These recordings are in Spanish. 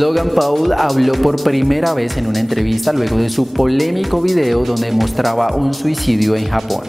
Logan Paul habló por primera vez en una entrevista luego de su polémico video donde mostraba un suicidio en Japón.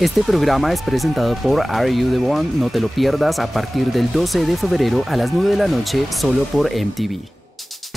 Este programa es presentado por Are You The One, no te lo pierdas a partir del 12 de febrero a las 9 de la noche solo por MTV.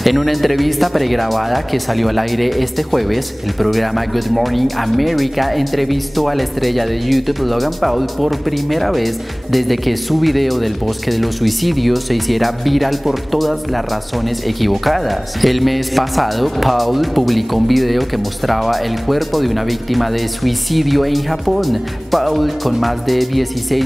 En una entrevista pregrabada que salió al aire este jueves, el programa Good Morning America entrevistó a la estrella de YouTube Logan Paul por primera vez desde que su video del bosque de los suicidios se hiciera viral por todas las razones equivocadas. El mes pasado, Paul publicó un video que mostraba el cuerpo de una víctima de suicidio en Japón. Paul, con más de 16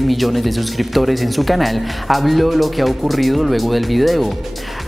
millones de suscriptores en su canal, habló lo que ha ocurrido luego del video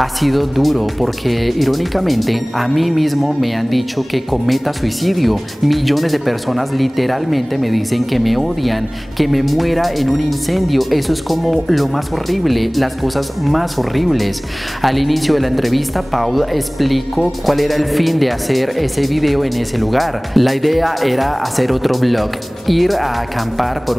ha sido duro porque irónicamente a mí mismo me han dicho que cometa suicidio. Millones de personas literalmente me dicen que me odian, que me muera en un incendio. Eso es como lo más horrible, las cosas más horribles. Al inicio de la entrevista, Paul explicó cuál era el fin de hacer ese video en ese lugar. La idea era hacer otro vlog, ir a acampar por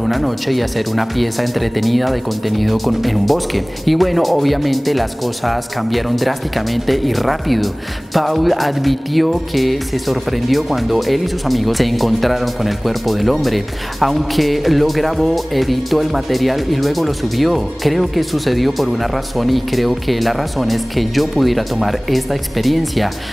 una noche y hacer una pieza entretenida de contenido en un bosque. Y bueno, obviamente las cosas cambiaron drásticamente rápido. Paul admitió que se sorprendió cuando él y sus amigos se encontraron con el cuerpo del hombre, aunque lo grabó, editó el material y luego lo subió. Creo que sucedió por una razón y creo que la razón es que yo pudiera tomar esta experiencia,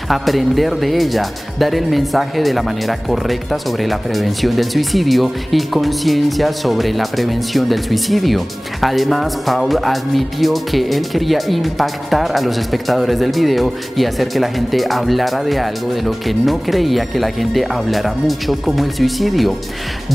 aprender de ella, dar el mensaje de la manera correcta sobre la prevención del suicidio y conciencia sobre la prevención del suicidio. Además, Paul admitió que él quería impactar a los espectadores del video y hacer que la gente hablara de algo de lo que no creía que la gente hablara mucho como el suicidio.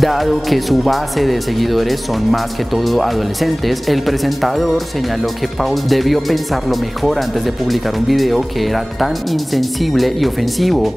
Dado que su base de seguidores son más que todo adolescentes, el presentador señaló que Paul debió pensarlo mejor antes de publicar un video que era tan insensible y ofensivo.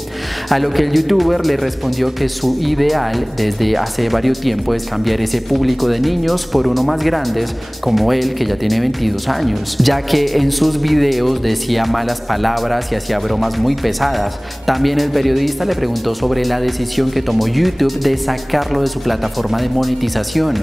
A lo que el youtuber le respondió que su ideal desde hace varios tiempo es cambiar ese público de niños por uno más grandes como él que ya tiene 22 años, ya que en sus videos decía malas palabras y hacía bromas muy pesadas. También el periodista le preguntó sobre la decisión que tomó YouTube de sacarlo de su plataforma de monetización.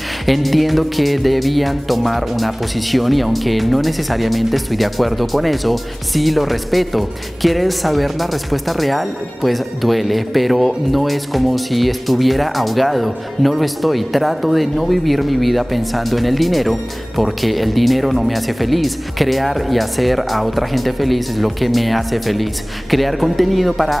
Entiendo que debían tomar una posición y aunque no necesariamente estoy de acuerdo con eso, sí lo respeto. ¿Quieres saber la respuesta real? Pues duele, pero no es como si estuviera ahogado. No lo estoy. Trato de no vivir mi vida pensando en el dinero porque el dinero no me hace feliz. Crear y hacer a otra gente feliz es lo que me hace feliz. Crear contenido para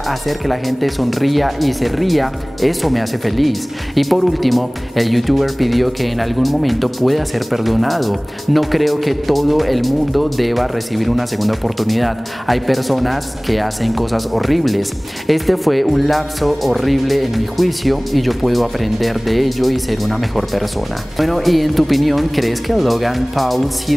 hacer que la gente sonría y se ría, eso me hace feliz. Y por último, el youtuber pidió que en algún momento pueda ser perdonado. No creo que todo el mundo deba recibir una segunda oportunidad. Hay personas que hacen cosas horribles. Este fue un lapso horrible en mi juicio y yo puedo aprender de ello y ser una mejor persona. Bueno, y en tu opinión, ¿crees que Logan Paul sí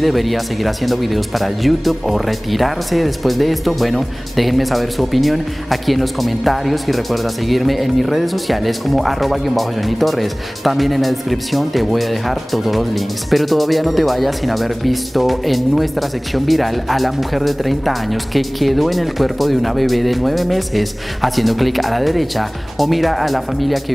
debería seguir haciendo videos para YouTube o retirarse después de esto? Bueno, déjenme saber su opinión aquí en los comentarios y recuerda seguirme en mis redes sociales como arroba Johnny Torres. También en la descripción te voy a dejar todos los links. Pero todavía no te vayas sin haber visto en nuestra sección viral a la mujer de 30 años que quedó en el cuerpo de una bebé de 9 meses haciendo clic a la derecha o mira a la familia que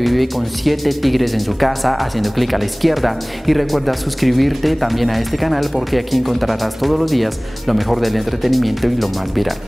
vive con 7 tigres en su casa haciendo clic a la izquierda y recuerda suscribirte también a este canal porque aquí encontrarás todos los días lo mejor del entretenimiento y lo más viral.